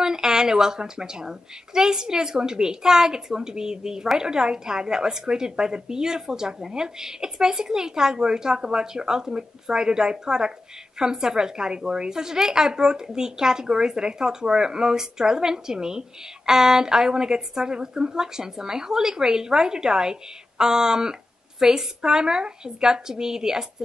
everyone and welcome to my channel. Today's video is going to be a tag. It's going to be the Ride or Die tag that was created by the beautiful Jaclyn Hill. It's basically a tag where you talk about your ultimate Ride or Die product from several categories. So today I brought the categories that I thought were most relevant to me and I want to get started with complexion. So my holy grail Ride or Die um, face primer has got to be the Estee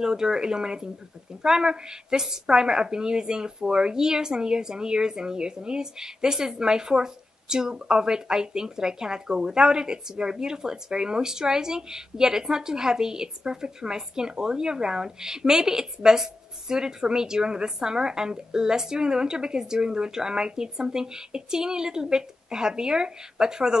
Lauder Illuminating Perfecting Primer. This primer I've been using for years and years and years and years and years. This is my fourth tube of it. I think that I cannot go without it. It's very beautiful. It's very moisturizing, yet it's not too heavy. It's perfect for my skin all year round. Maybe it's best suited for me during the summer and less during the winter because during the winter I might need something a teeny little bit heavier but for the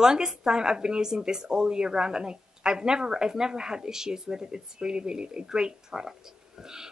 longest time I've been using this all year round and I I've never I've never had issues with it. It's really really a great product.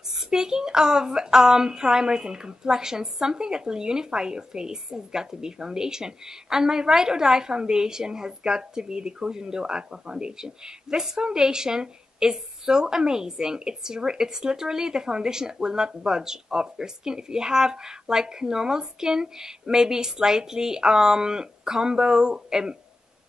Speaking of um, primers and complexions, something that will unify your face has got to be foundation. And my Ride or Die foundation has got to be the Koh Gen Do Aqua foundation. This foundation is so amazing. It's it's literally the foundation that will not budge off your skin. If you have like normal skin, maybe slightly um, combo, um,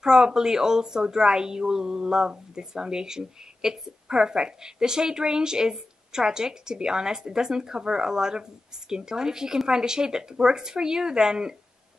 probably also dry, you'll love this foundation. It's perfect. The shade range is tragic, to be honest. It doesn't cover a lot of skin tone. If you can find a shade that works for you, then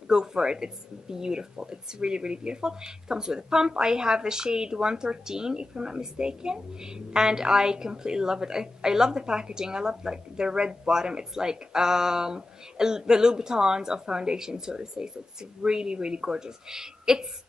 go for it. It's beautiful. It's really, really beautiful. It comes with a pump. I have the shade 113, if I'm not mistaken. And I completely love it. I, I love the packaging. I love like the red bottom. It's like um, the Louboutins of foundation, so to say. So it's really, really gorgeous. It's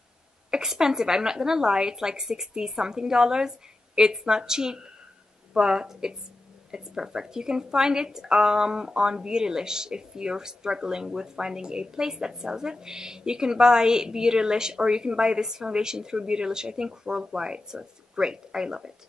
expensive. I'm not gonna lie. It's like 60 something dollars. It's not cheap, but it's it's perfect. You can find it um, on Beautylish if you're struggling with finding a place that sells it. You can buy Beautylish or you can buy this foundation through Beautylish, I think worldwide. So it's great. I love it.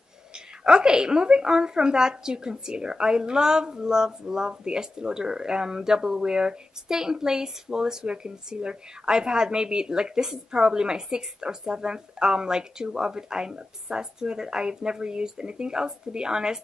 Okay, moving on from that to concealer. I love, love, love the Estee Lauder um, Double Wear Stay in Place Flawless Wear Concealer. I've had maybe, like, this is probably my sixth or seventh, um, like, tube of it. I'm obsessed with it. I've never used anything else, to be honest.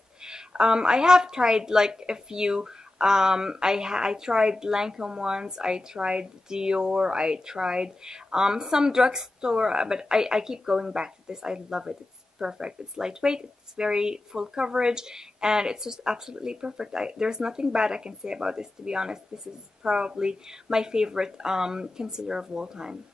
Um, I have tried, like, a few um, I, I tried Lancome once, I tried Dior, I tried um, some drugstore, but I, I keep going back to this. I love it. It's perfect. It's lightweight, it's very full coverage, and it's just absolutely perfect. I, there's nothing bad I can say about this, to be honest. This is probably my favorite um, concealer of all time.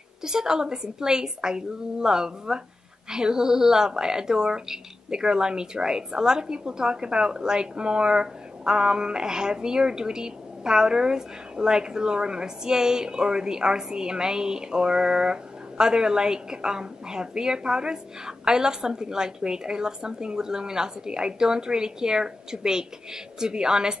To set all of this in place, I love, I love, I adore the Guerlain Meteorites. A lot of people talk about like more um, heavier duty powders like the Laura Mercier or the RCMA or other like um, heavier powders. I love something lightweight. I love something with luminosity. I don't really care to bake, to be honest.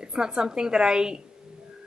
It's not something that I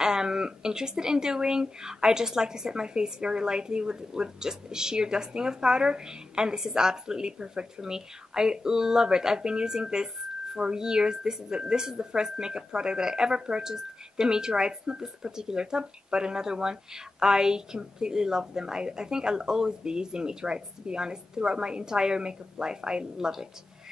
am interested in doing. I just like to set my face very lightly with, with just sheer dusting of powder and this is absolutely perfect for me. I love it. I've been using this for years. This is a, this is the first makeup product that I ever purchased. The Meteorites, not this particular tub, but another one. I completely love them. I, I think I'll always be using Meteorites, to be honest, throughout my entire makeup life. I love it.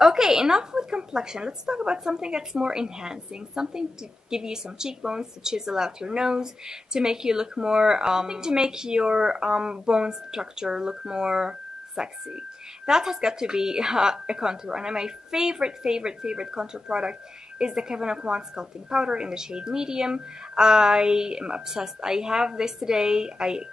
Okay, enough with complexion. Let's talk about something that's more enhancing. Something to give you some cheekbones, to chisel out your nose, to make you look more, um, to make your um, bone structure look more sexy. That has got to be uh, a contour. And my favorite, favorite, favorite contour product is the Kevyn Aucoin Sculpting Powder in the shade Medium. I am obsessed. I have this today. I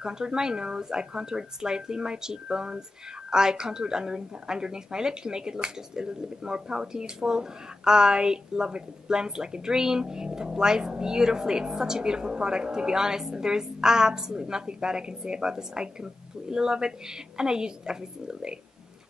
contoured my nose. I contoured slightly my cheekbones. I contoured under, underneath my lip to make it look just a little bit more poutyful. I love it. It blends like a dream. It applies beautifully. It's such a beautiful product, to be honest. There's absolutely nothing bad I can say about this. I completely love it, and I use it every single day.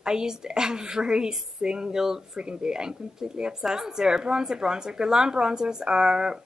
I used every single freaking day. I'm completely obsessed. Bronzer, bronzer, bronzer. Guerlain bronzers are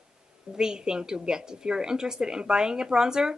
the thing to get. If you're interested in buying a bronzer,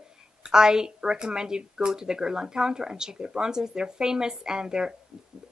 I recommend you go to the Guerlain counter and check their bronzers. They're famous and they're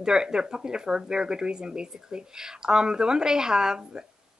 they're they're popular for a very good reason, basically. Um, the one that I have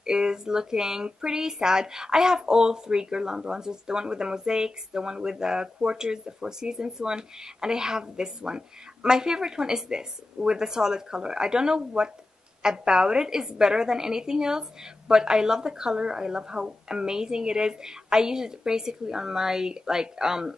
is looking pretty sad. I have all three Guerlain bronzers, the one with the mosaics, the one with the quarters, the Four Seasons one, and I have this one. My favorite one is this, with the solid color. I don't know what about it is better than anything else but I love the color. I love how amazing it is. I use it basically on my like um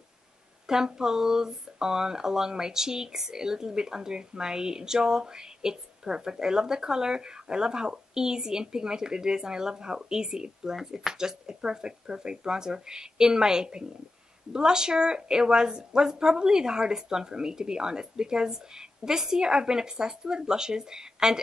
temples on along my cheeks a little bit under my jaw. It's perfect. I love the color. I love how easy and pigmented it is and I love how easy it blends. It's just a perfect perfect bronzer in my opinion. Blusher it was was probably the hardest one for me to be honest because this year I've been obsessed with blushes and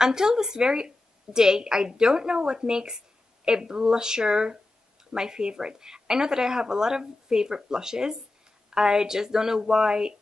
until this very day, I don't know what makes a blusher my favorite. I know that I have a lot of favorite blushes. I just don't know why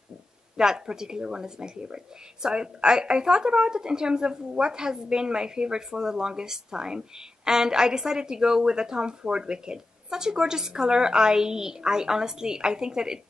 that particular one is my favorite. So I, I, I, thought about it in terms of what has been my favorite for the longest time. And I decided to go with the Tom Ford Wicked. Such a gorgeous color. I, I honestly, I think that it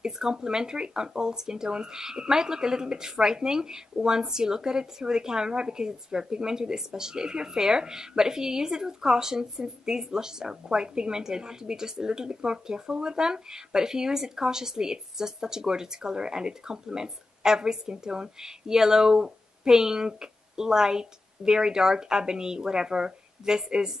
is complementary on all skin tones. It might look a little bit frightening once you look at it through the camera because it's very pigmented, especially if you're fair. But if you use it with caution, since these blushes are quite pigmented, you have to be just a little bit more careful with them. But if you use it cautiously, it's just such a gorgeous color and it complements every skin tone. Yellow, pink, light, very dark, ebony, whatever. This is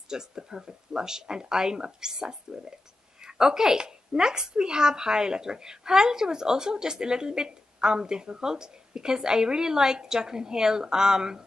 just the perfect blush and I'm obsessed with it. Okay, Next we have highlighter. Highlighter was also just a little bit um, difficult because I really like Jaclyn Hill um,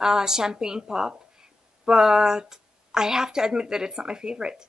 uh, Champagne Pop, but I have to admit that it's not my favorite.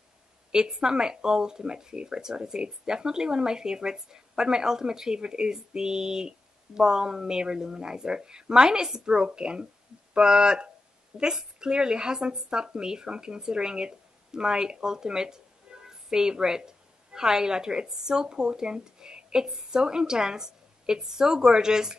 It's not my ultimate favorite, so to say. It's definitely one of my favorites, but my ultimate favorite is the Balm Mary Lou-manizer. Mine is broken, but this clearly hasn't stopped me from considering it my ultimate favorite highlighter. It's so potent. It's so intense. It's so gorgeous.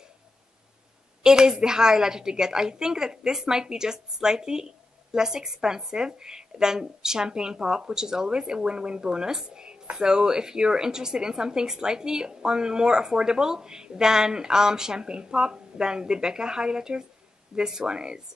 It is the highlighter to get. I think that this might be just slightly less expensive than Champagne Pop, which is always a win-win bonus. So if you're interested in something slightly on more affordable than um, Champagne Pop, than the Becca highlighters, this one is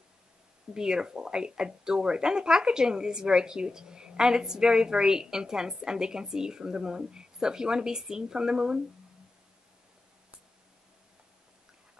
beautiful. I adore it. And the packaging is very cute and it's very very intense and they can see you from the moon so if you want to be seen from the moon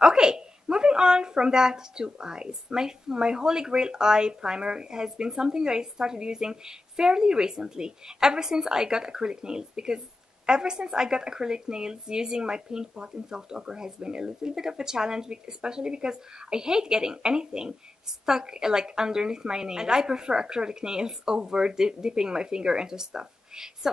okay moving on from that to eyes my my holy grail eye primer has been something that I started using fairly recently ever since I got acrylic nails because Ever since I got acrylic nails, using my paint pot in soft ochre has been a little bit of a challenge, especially because I hate getting anything stuck like underneath my nails. And I prefer acrylic nails over dipping my finger into stuff. So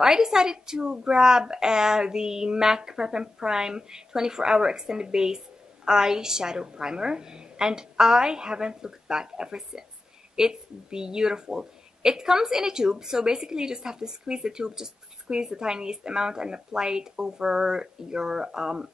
I decided to grab uh, the MAC Prep and Prime 24 Hour Extended Base Eyeshadow Primer. And I haven't looked back ever since. It's beautiful. It comes in a tube, so basically you just have to squeeze the tube just squeeze the tiniest amount and apply it over your um,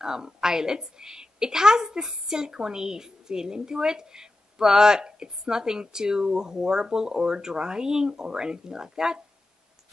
um, eyelids. It has this silicone feeling to it, but it's nothing too horrible or drying or anything like that.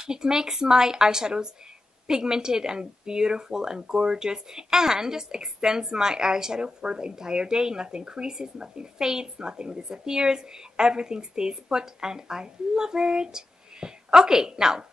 It makes my eyeshadows pigmented and beautiful and gorgeous and just extends my eyeshadow for the entire day. Nothing creases, nothing fades, nothing disappears. Everything stays put and I love it. Okay, now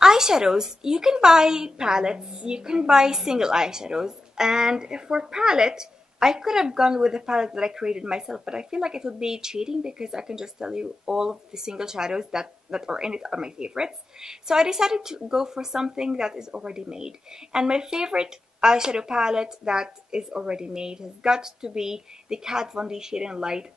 eyeshadows, you can buy palettes, you can buy single eyeshadows, and for palette, I could have gone with the palette that I created myself, but I feel like it would be cheating because I can just tell you all of the single shadows that, that are in it are my favorites. So I decided to go for something that is already made. And my favorite eyeshadow palette that is already made has got to be the Kat Von D Shade and Light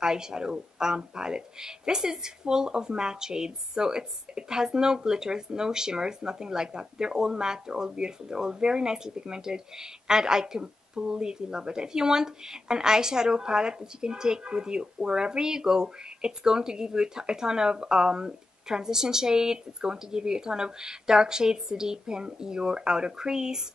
eyeshadow um, palette. This is full of matte shades, so it's it has no glitters, no shimmers, nothing like that. They're all matte, they're all beautiful, they're all very nicely pigmented, and I completely love it. If you want an eyeshadow palette that you can take with you wherever you go, it's going to give you a ton of um, transition shades. It's going to give you a ton of dark shades to deepen your outer crease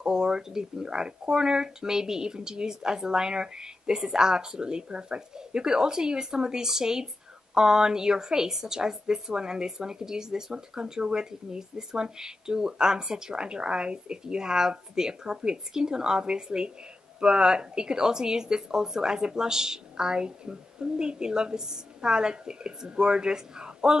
or to deepen your outer corner, to maybe even to use it as a liner. This is absolutely perfect. You could also use some of these shades on your face, such as this one and this one. You could use this one to contour with. You can use this one to um, set your under eyes if you have the appropriate skin tone, obviously. But you could also use this also as a blush. I completely love this palette. It's gorgeous all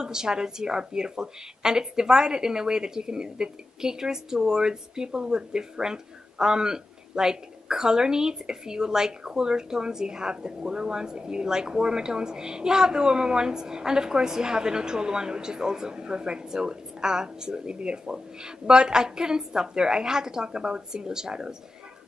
of the shadows here are beautiful and it's divided in a way that you can that caters towards people with different um like color needs. If you like cooler tones, you have the cooler ones. If you like warmer tones, you have the warmer ones. And of course, you have the neutral one, which is also perfect. So it's absolutely beautiful. But I couldn't stop there. I had to talk about single shadows.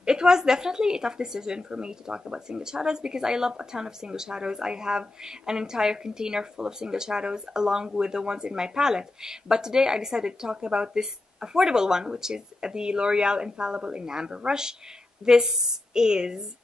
It was definitely a tough decision for me to talk about single shadows because I love a ton of single shadows. I have an entire container full of single shadows along with the ones in my palette. But today I decided to talk about this affordable one, which is the L'Oreal Infallible in Amber Rush. This is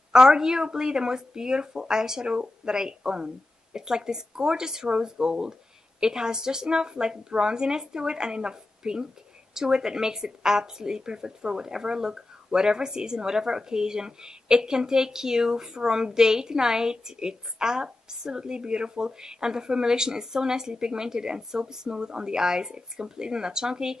arguably the most beautiful eyeshadow that I own. It's like this gorgeous rose gold. It has just enough like bronziness to it and enough pink to it that makes it absolutely perfect for whatever look whatever season, whatever occasion. It can take you from day to night. It's absolutely beautiful. And the formulation is so nicely pigmented and so smooth on the eyes. It's completely not chunky.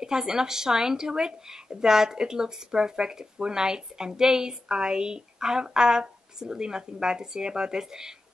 It has enough shine to it that it looks perfect for nights and days. I have absolutely nothing bad to say about this.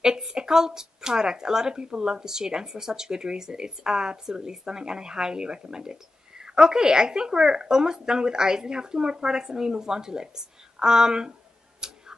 It's a cult product. A lot of people love the shade and for such a good reason. It's absolutely stunning and I highly recommend it. Okay, I think we're almost done with eyes. We have two more products and we move on to lips. Um,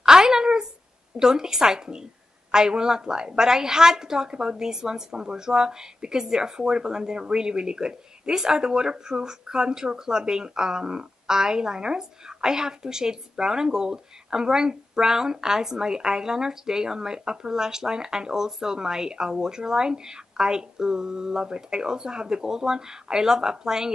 eyeliners don't excite me. I will not lie. But I had to talk about these ones from Bourjois because they're affordable and they're really, really good. These are the waterproof contour clubbing um, eyeliners. I have two shades, brown and gold. I'm wearing brown as my eyeliner today on my upper lash line and also my uh, waterline. I love it. I also have the gold one. I love applying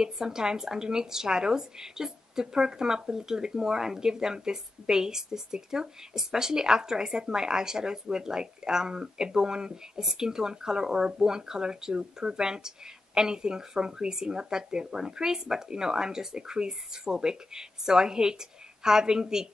it sometimes underneath shadows just to perk them up a little bit more and give them this base to stick to especially after I set my eyeshadows with like um, a bone a skin tone color or a bone color to prevent anything from creasing. Not that they want to crease, but you know, I'm just a crease phobic. So I hate having the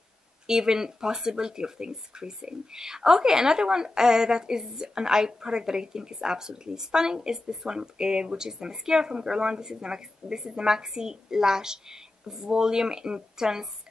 even possibility of things creasing. Okay, another one uh, that is an eye product that I think is absolutely stunning is this one, uh, which is the mascara from Guerlain. This is the Max this is the Maxi Lash Volume Intense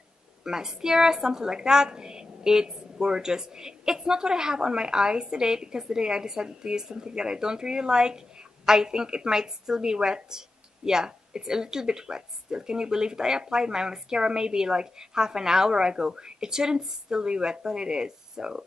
Mascara, something like that. It's gorgeous. It's not what I have on my eyes today because today I decided to use something that I don't really like. I think it might still be wet. Yeah, it's a little bit wet still. Can you believe it? I applied my mascara maybe like half an hour ago. It shouldn't still be wet, but it is. So,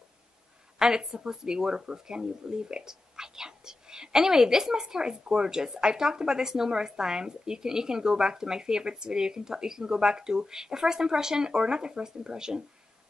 and it's supposed to be waterproof. Can you believe it? I can't. Anyway, this mascara is gorgeous. I've talked about this numerous times. You can you can go back to my favorites video. You can talk, you can go back to a first impression or not a first impression.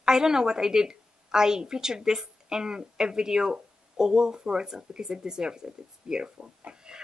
I don't know what I did. I featured this in a video all for itself because it deserves it. It's beautiful.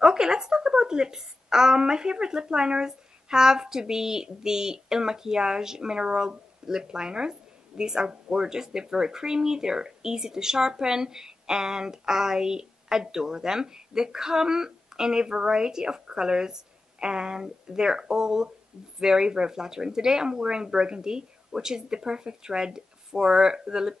Okay, let's talk about lips. Um, my favorite lip liners have to be the Il Makiage Mineral Lip Liners. These are gorgeous. They're very creamy. They're easy to sharpen and I adore them. They come in a variety of colors and they're all very, very flattering. Today I'm wearing burgundy, which is the perfect red for the lip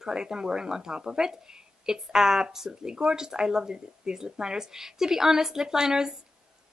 product I'm wearing on top of it. It's absolutely gorgeous. I love these lip liners. To be honest, lip liners,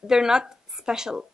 they're not special,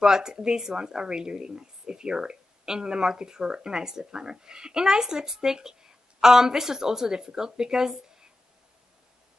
but these ones are really, really nice if you're in the market for a nice lip liner. A nice lipstick, um, this was also difficult because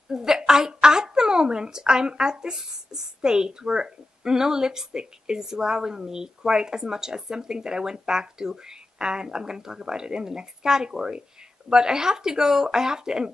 the, I at the moment I'm at this state where no lipstick is wowing me quite as much as something that I went back to and I'm going to talk about it in the next category but I have to go I have to and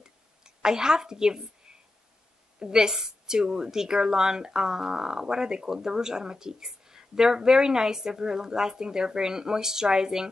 I have to give this to the Guerlain, uh, what are they called? The Rouge Automatiques. They're very nice, they're very long lasting, they're very moisturizing.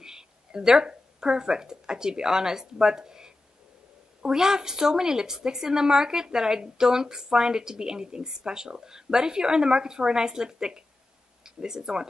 They're perfect, uh, to be honest, but we have so many lipsticks in the market that I don't find it to be anything special. But if you're in the market for a nice lipstick, this is the one.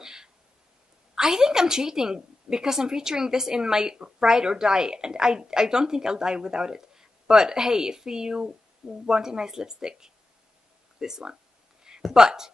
I think I'm cheating because I'm featuring this in my ride or die, and I, I don't think I'll die without it. But hey, if you want a nice lipstick, this one. But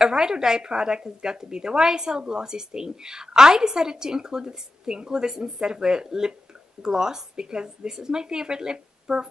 a ride or die product has got to be the YSL Glossy Stain. I decided to include this to include this instead of a lip gloss because this is my favorite lip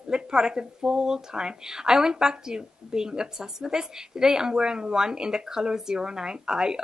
lip product of all time. I went back to being obsessed with this. Today I'm wearing one in the color 09. I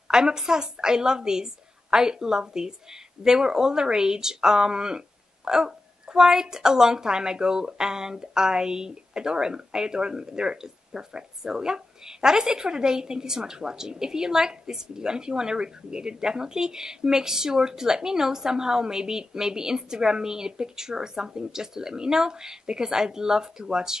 I'm obsessed. I love these. I love these. They were all the rage. Um, oh, quite a long time ago and I adore them. I adore them. They're just perfect. So yeah, that is it for today. Thank you so much for watching. If you liked this video and if you want to recreate it, definitely make sure to let me know somehow. Maybe maybe Instagram me in a picture or something just to let me know because I'd love to watch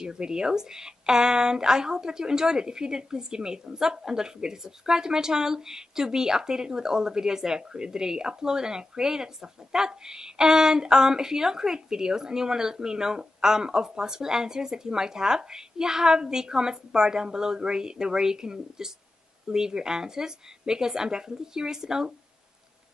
your videos. And I hope that you enjoyed it. If you did, please give me a thumbs up and don't forget to subscribe to my channel to be updated with all the videos that I, that I upload and I create and stuff like that. And um, if you don't create videos and you want to let me know um, of possible answers that you might have, you have the comments bar down below where you, where you can just leave your answers because I'm definitely curious to know.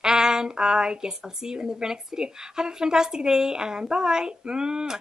And I guess I'll see you in the very next video. Have a fantastic day and bye! Mwah.